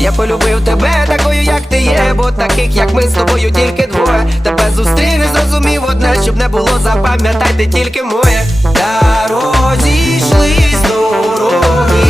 Я полюбив тебе, такою, як ти є, бо таких, як ми з тобою, тільки двоє. Тебе зустріли, зрозумів одне, щоб не було запам'ятайте тільки моє. Та розійшлись дороги,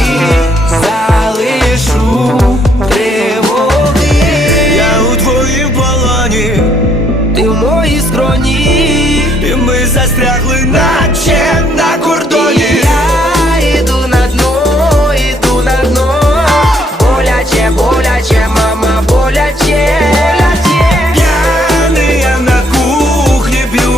залишу тривоги. Я у твоїм полоні, ти в моїй скроні, і ми застрягли, наче.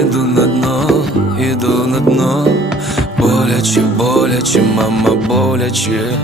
іду на дно, іду на дно, боляче, боляче, мама, боляче.